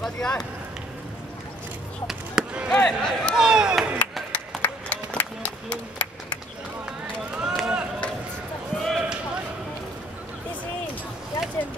快点来！好。哦。丽欣，要减肥。